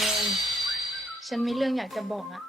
เมย์ฉันมีเรื่องอยากจะบอกอะ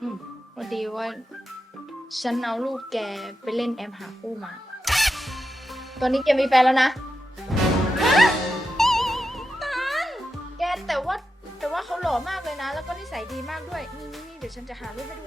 อืมพอดีว่า ฉันเอารูปแกไปเล่นแอปหาคู่มา ตอนนี้แกมีแฟนแล้วนะตานแกแต่ว่าแต่ว่าเขาหล่อมากเลยนะ แล้วก็นิสัยดีมากด้วย นี่นี่นี่เดี๋ยวฉันจะหารูปให้ดู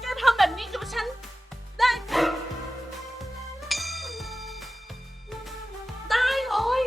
แกทำแบบนี้กับฉันได้ ได้เลย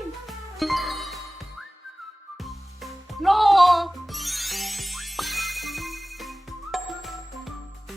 รอ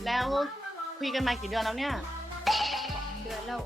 แล้วคุยกันมากี่เดือนแล้วเนี่ย เดือนแล้ว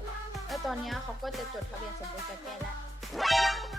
แล้วตอนเนี้ยเขาก็จะจดทะเบียนสมรสกับแกแล้ว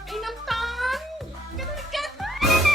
ไอ้น้ำตาลแกทำไมแก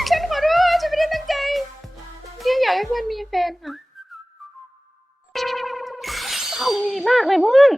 ฉันขอโทษฉันไม่ได้ตั้งใจแค่อยากให้เพื่อนมีแฟนอะเอาดีมากเลยเพื่อน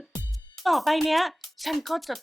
ต่อไปเนี้ย ฉันก็จะ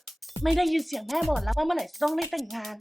ไม่ได้ยินเสียงแม่บ่นแล้วว่าเมื่อไหร่จะต้องได้แต่งงาน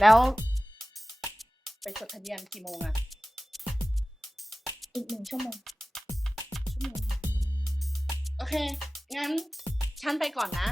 แล้ว ไปจดทะเบียนกี่โมงอะ อีกหนึ่งชั่วโมงชั่วโมงโอเค งั้นฉันไปก่อนนะ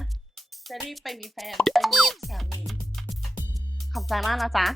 จะรีบไปมีแฟน ไปมีสามี ขอบใจมากนะจ๊ะ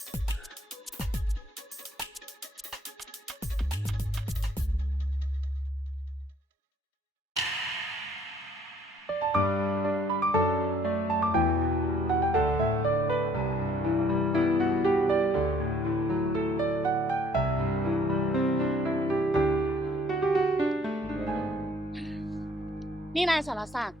นี่นายสารศักดิ์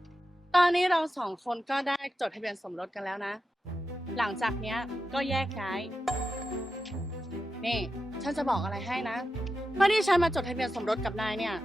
ตอนนี้เราสองคนก็ได้จดทะเบียนสมรสกันแล้วนะ หลังจากเนี้ยก็แยกย้าย นี่ ฉันจะบอกอะไรให้นะว่าที่ฉันมาจดทะเบียนสมรสกับนายเนี่ย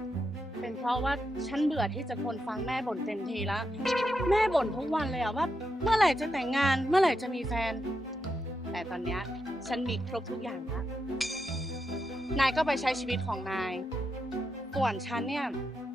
เป็นเพราะว่าฉันเบื่อที่จะทนฟังแม่บ่นเต็มทีละ แม่บ่นทุกวันเลยอะว่า เมื่อไหร่จะแต่งงาน เมื่อไหร่จะมีแฟน แต่ตอนเนี้ยฉันมีครบทุกอย่างละนายก็ไปใช้ชีวิตของนายส่วนฉันเนี่ย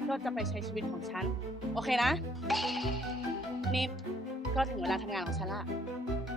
ก็จะไปใช้ชีวิตของฉัน โอเคนะ นี่ก็ถึงเวลาทำงานของฉันละ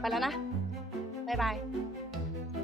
ไปแล้วนะบายบาย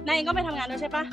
นายเองก็ไปทำงานด้วยใช่ปะ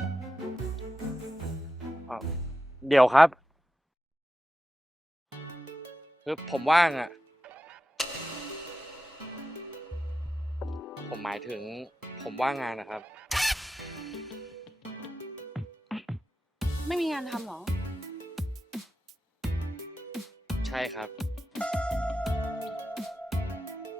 เดี๋ยวครับ คือผมว่างอะ่ะ ผมหมายถึงผมว่างงานนะครับ ไม่มีงานทำเหรอใช่ครับ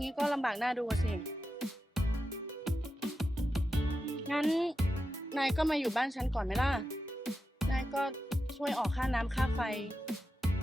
นี่ก็ลำบากหน้าดูอะสิ งั้นนายก็มาอยู่บ้านฉันก่อนไหมล่ะ นายก็ช่วยออกค่าน้ำค่าไฟ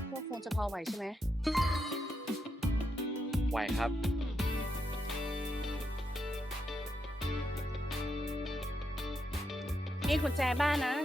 พวกคงจะพอไหวใช่ไหม ไหวครับ นี่กุญแจบ้านนะ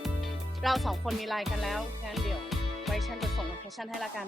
เราสองคนมีไลน์กันแล้ว งั้นเดี๋ยว ไว้ฉันจะส่งโลเคชั่นให้ละกัน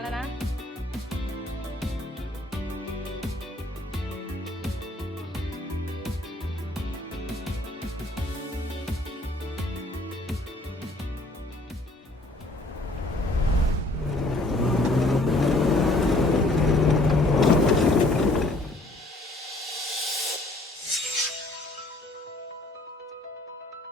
านแล้วนะ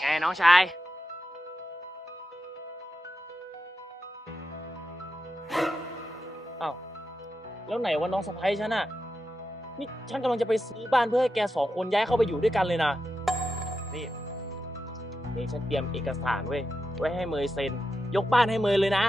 ไงน้องชาย แล้วไหนว่าน้องสะพ้ยฉันอะนี่ฉันกำลังจะไปซื้อบ้านเพื่อให้แกสองคนย้ายเข้าไปอยู่ด้วยกันเลยนะ นี่นี่ฉันเตรียมเอกสารไว้ยไว้ให้เมยเซ็น ยกบ้านให้เมยเลยนะ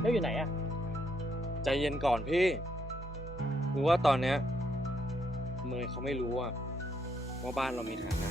แล้วอยู่ไหนอะใจเย็นก่อนพี่คือว่าตอนเนี้ยเมย์เขาไม่รู้อะว่าบ้านเรามีฐานะ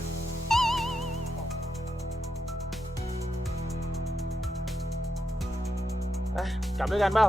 อะกลับด้วยกันเปล่า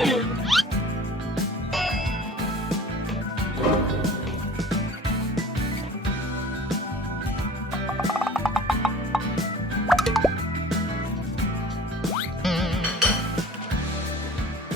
นี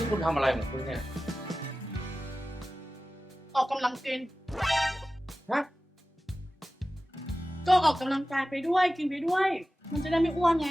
่คุณทำอะไรของคุณเนี่ย ออกกำลังกินฮะ ก็ออกกำลังกายไปด้วยกินไปด้วย มันจะได้ไม่อ้วนไง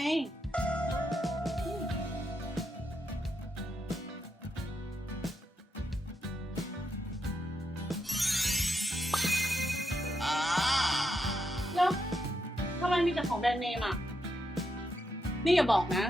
มีแต่ของแบรนด์เนมอะ นี่อย่าบอกนะ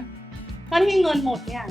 ว่าที่เงินหมดเนี่ย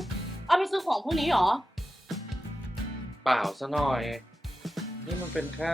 เอาไปซื้อของพวกนี้เหรอ เปล่าซะหน่อย นี่มันเป็นแค่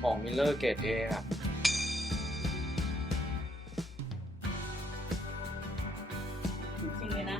ของมิลเลอร์เกรดเออะจริงๆเลยนะ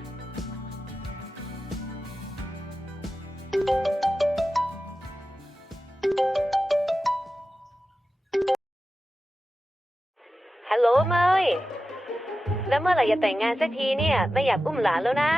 ร่จะแต่งงานสักทีเนี่ยไม่อยากอุ้มหลานแล้วนะ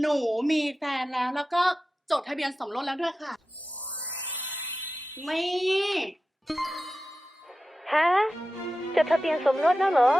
หนูมีแฟนแล้วแล้วก็จดทะเบียนสมรสแล้วด้วยค่ะนี่ฮะจดทะเบียนสมรสแล้วเหรอ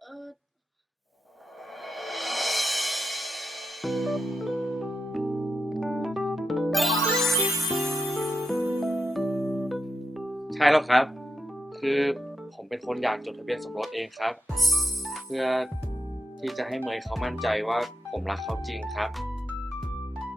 เออ ใช่แล้วครับ คือผมเป็นคนอยากจดทะเบียนสมรสเองครับ เพื่อที่จะให้เมยเขามั่นใจว่าผมรักเขาจริงครับ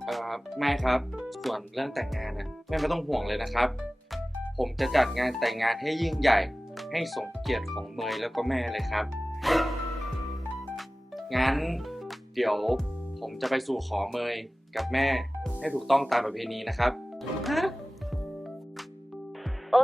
เอ่อแม่ครับ ส่วนเรื่องแต่งงานน่ะแม่ไม่ต้องห่วงเลยนะครับ ผมจะจัดงานแต่งงานให้ยิ่งใหญ่ ให้สมเกียรติของเมยแล้วก็แม่เลยครับ งั้นเดี๋ยวผมจะไปสู่ขอเมยกับแม่ให้ถูกต้องตามประเพณีนะครับ ฮะ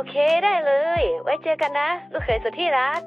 เคได้เลย ไว้เจอกันนะ ลูกเขยสุดที่รัก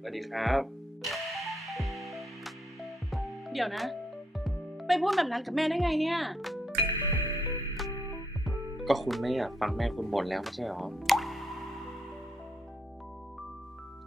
สวัสดีครับ เดี๋ยวนะ ไปพูดแบบนั้นกับแม่ได้ไงเนี่ย ก็คุณไม่อยากฟังแม่คุณบ่นแล้วไม่ใช่หรอ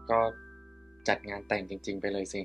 ก็จัดงานแต่งจริง ๆ ไปเลยสิ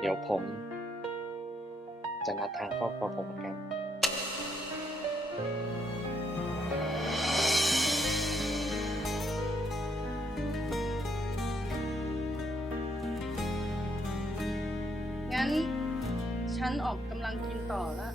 เดี๋ยวผม จะนัดทางครอบครัวผมเหมือนกัน งั้น ฉันออกกำลังกินต่อแล้ว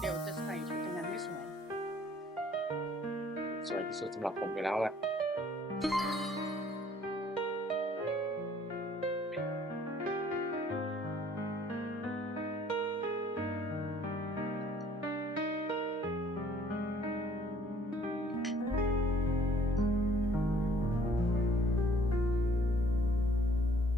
เดี๋ยวจะใส่ชุดแต่งงานให้สวย สวยที่สุดสำหรับผมอยู่แล้วแหละ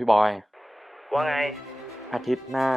พี่บอย ว่าไง อาทิตย์หน้า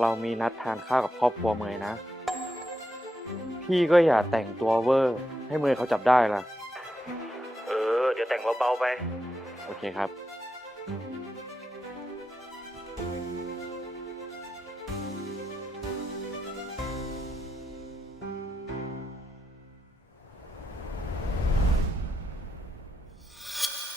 เรามีนัดทานข้าวกับครอบครัวเมยนะ พี่ก็อย่าแต่งตัวเวอร์ ให้เมยเขาจับได้ล่ะ เออ เดี๋ยวแต่งเบาๆไป โอเคครับ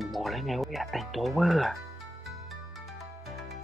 ผมบอกแล้วไงว่าอย่าแต่งตัวเวอร์อะ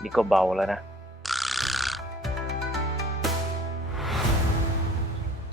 นี่ก็เบาแล้วนะ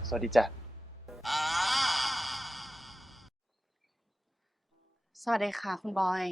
สวัสดีจ้ะ สวัสดีค่ะคุณบอย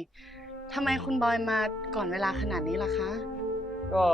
ทำไมคุณบอยมาก่อนเวลาขนาดนี้ล่ะคะ ก็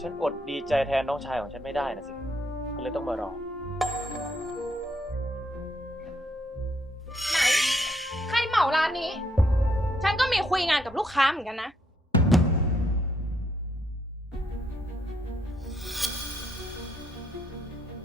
ฉันอดดีใจแทนน้องชายของฉันไม่ได้นะสิ ก็เลยต้องมารอ ไหน ใครเหมาร้านนี้ฉันก็ มีคุยงานกับลูกค้าเหมือนกันนะ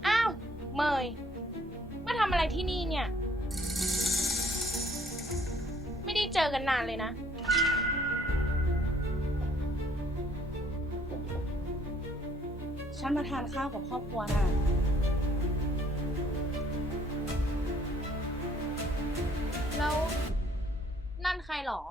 อ้าว เมยมาทำอะไรที่นี่เนี่ย ไม่ได้เจอกันนานเลยนะ ฉันมาทานข้าวกับครอบครัวน่ะ แล้ว นั่นใครหรอ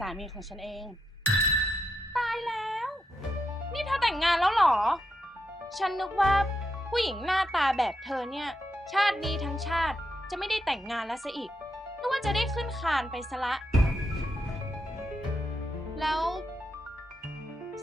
สามีของฉันเอง ตายแล้ว นี่เธอแต่งงานแล้วเหรอ ฉันนึกว่าผู้หญิงหน้าตาแบบเธอเนี่ย ชาตินี้ทั้งชาติจะไม่ได้แต่งงานแล้วซะอีกนึกว่าจะได้ขึ้นคานไปซะละ แล้ว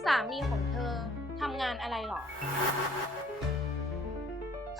สามีของเธอทำงานอะไรหรอ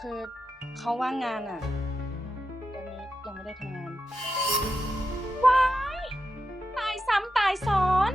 คือเขาว่างงานอะ ตอนนี้ยังไม่ได้ทำงานายซ้ำตายซ้อน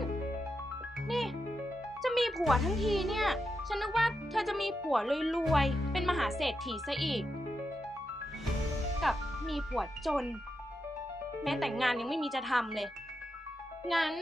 นี่ จะมีผัวทั้งทีเนี่ย ฉันนึกว่าเธอจะมีผัวรวยๆ เป็นมหาเศรษฐีซะอีก กับมีผัวจน แม้แต่งงานยังไม่มีจะทำเลย งั้น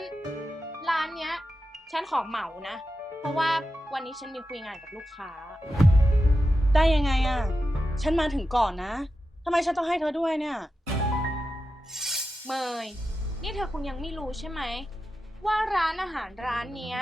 ร้านเนี้ย ฉันขอเหมานะ เพราะว่าวันนี้ฉันมีคุยงานกับลูกค้า ได้ยังไงอะฉันมาถึงก่อนนะทำไมฉันต้องให้เธอด้วยเนี่ย เมย นี่เธอคงยังไม่รู้ใช่ไหม ว่าร้านอาหารร้านเนี้ย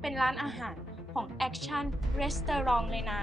เป็นร้านอาหารของ Action Restaurant เลยนะ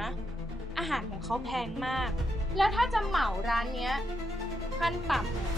อาหารของเขาแพงมาก แล้วถ้าจะเหมาร้านเนี้ยขั้นต่ำเนี่ย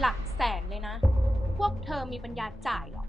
หลักแสนเลยนะ พวกเธอมีปัญญาจ่ายเหรอ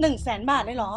หนึ่งแสนบาทเลยเหรอ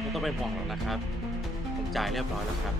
ไม่ต้องเป็นห่วงหรอกนะครับ ผมจ่ายเรียบร้อยแล้วครับ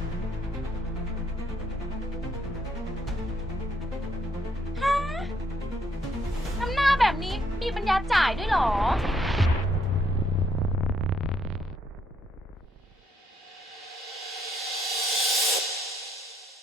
ทำหน้าแบบนี้มีปัญญาจ่ายด้วยเหรอ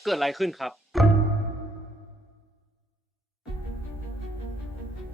เกิดอะไรขึ้นครับ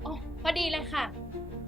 อ๋อ พอดีเลยค่ะ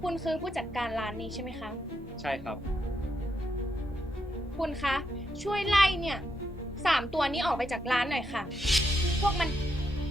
คุณคือผู้จัดการร้านนี้ใช่ไหมคะ ใช่ครับ คุณคะ ช่วยไล่เนี่ยสามตัวนี้ออกไปจากร้านหน่อยค่ะ พวกมัน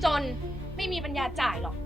จน ไม่มีปัญญาจ่ายหรอก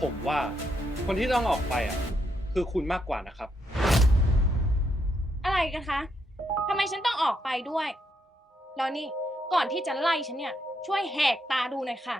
ผมว่าคนที่ต้องออกไปอะ คือคุณมากกว่านะครับ อะไรกันคะทำไมฉันต้องออกไปด้วย แล้วนี่ก่อนที่จะไล่ฉันเนี่ย ช่วยแหกตาดูหน่อยค่ะ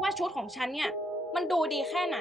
ว่าชุดของฉันเนี่ย มันดูดีแค่ไหน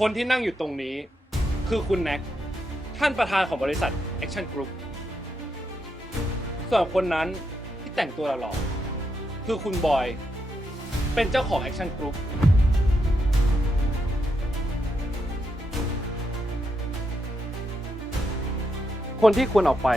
คนที่นั่งอยู่ตรงนี้ คือคุณแน็ก ท่านประธานของบริษัท Action Group ส่วนคนนั้นที่แต่งตัวหล่อๆคือคุณบอย เป็นเจ้าของ Action Group คนที่ควรออกไป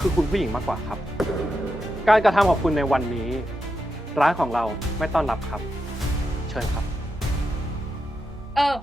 คือคุณผู้หญิงมากกว่าครับ การกระทำของคุณในวันนี้ ร้านของเราไม่ต้อนรับครับ เชิญครับ เออ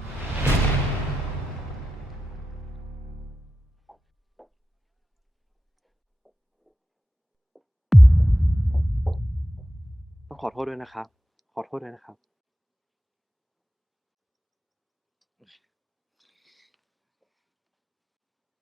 ษด้วยนะครับ ขอโทษด้วยนะครับ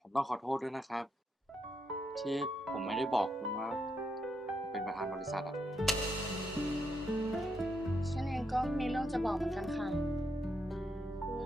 ผมต้องขอโทษด้วยนะครับ ที่ผมไม่ได้บอกคุณว่าเป็นประธานบริษัทอะฉันเองก็มีเรื่องจะบอกเหมือนกันค่ะคือ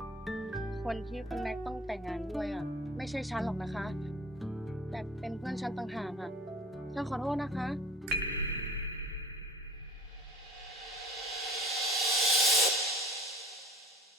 คนที่คุณแน็กต้องแต่งงานด้วยอะ ไม่ใช่ฉันหรอกนะคะ แต่เป็นเพื่อนฉันต่างหากอะฉันขอโทษนะคะ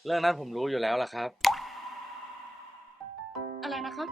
เรื่องนั้นผมรู้อยู่แล้วล่ะครับ อะไรนะคะ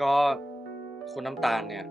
ก็คุณน้ำตาลเนี่ย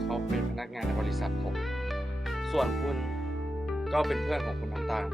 เขาเป็นพนักงานในบริษัทผม ส่วนคุณก็เป็นเพื่อนของคุณน้ำตาล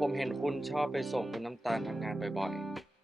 ผมเห็นคุณชอบไปส่งคุณน้ำตาลทำงานบ่อย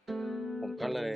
ๆ ผมก็เลย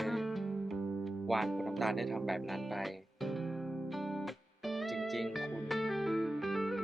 วานคุณน้ำตาลได้ทำแบบนั้นไป จริงๆ คุณเป็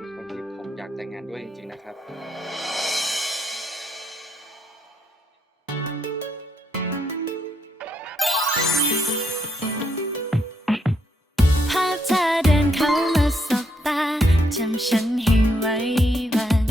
นคนที่ผมอยากแต่งงานด้วยจริงๆนะครับ ภาพเธอเดินเข้ามาสบตาจำฉันให้ไว้วัน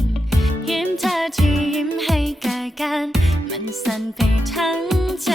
ยิ้มเธอที่ยิ้มให้กายกัน มันสั่นไปทั้งใจ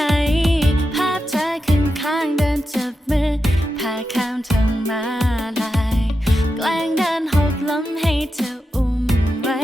ภาพเธอขึ้นข้างเดินจับมือพาข้ามทางมาลาย แกล้งเดินหกล้มให้เธออุ้มไว้